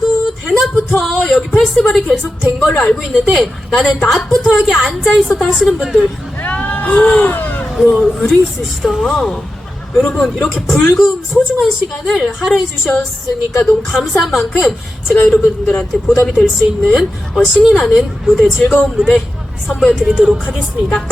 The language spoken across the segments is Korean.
밤부터 여기 페스티벌이 계속 된 걸로 알고 있는데 나는 낮부터 여기 앉아 있었다 하시는 분들. 와 의리 있으시다. 여러분 이렇게 불금 소중한 시간을 할애해 주셨으니까 너무 감사한 만큼 제가 여러분들한테 보답이 될 수 있는 어, 신이 나는 무대 즐거운 무대 선보여 드리도록 하겠습니다.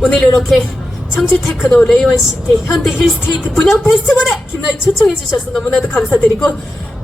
오늘 이렇게 청주 테크노 레이원시티 현대 힐스테이트 분양 페스티벌에 김나희 초청해 주셔서 너무나도 감사드리고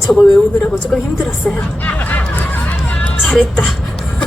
저거 외우느라고 조금 힘들었어요. 잘했다.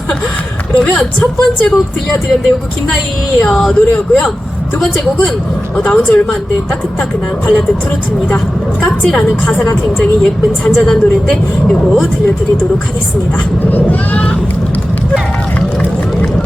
그러면 첫 번째 곡 들려드렸는데 이거 김나희 어, 노래였고요. 두 번째 곡은 어, 나온 지 얼마 안 된 따끈따끈한 발라드 트로트입니다. 깍지라는 가사가 굉장히 예쁜 잔잔한 노래인데 이거 들려드리도록 하겠습니다.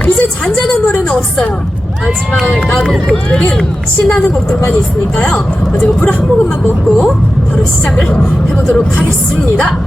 이제 잔잔한 노래는 없어요. 마지막 남은 곡들은 신나는 곡들만 있으니까요. 먼저 물한 모금만 먹고 바로 시작을 해보도록 하겠습니다.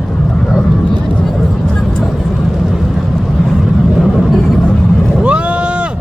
와!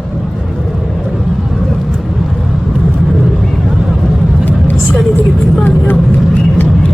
이 시간이 되게 민망해요.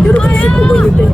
여러분들이 보고 있는데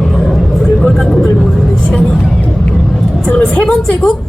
물을 꼴깍꼴깍 먹는 시간이. 자, 그럼 세 번째 곡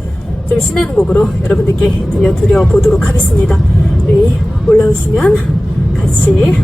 좀 신나는 곡으로 여러분들께 들려드려 보도록 하겠습니다. 우리 올라오시면 같이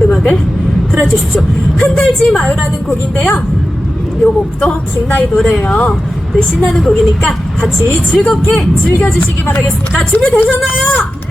음악을 들어주십시오. 흔들지 마요라는 곡인데요. 이 곡도 김나희 노래예요. 네, 신나는 곡이니까 같이 즐겁게 즐겨주시기 바라겠습니다. 준비되셨나요?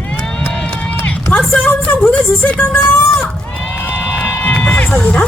박수 함성 보내주실 건가요? 감사합니다.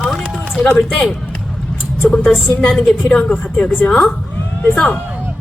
아무래도 제가 볼 때 조금 더 신나는 게 필요한 것 같아요. 그죠? 그래서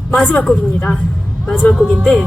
마지막 곡입니다. 마지막 곡인데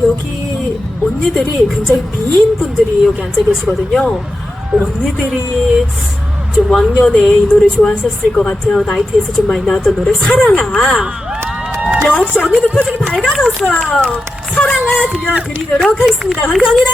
여기 언니들이 굉장히 미인분들이 여기 앉아 계시거든요. 언니들이 좀 왕년에 이 노래 좋아하셨을 것 같아요. 나이트에서 좀 많이 나왔던 노래 사랑아. 역시 언니들 표정이 밝아졌어요. 사랑아 들려드리도록 하겠습니다. 감사합니다.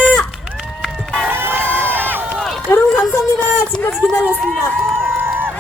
여러분 감사합니다. 지금까지 기다렸습니다.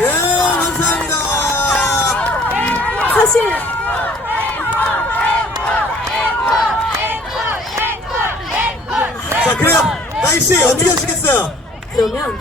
예, 감사합니다. 사실 자, 그래요. 나이씨, 어떻게 하시겠어요? 그러면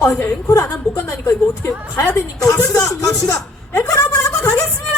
아니 앵콜 안 하면 못 간다니까 이거 어떻게 가야 되니까 어쩔 수 갑시다, 없이 갑시다. 앵콜 한번 한번 가겠습니다.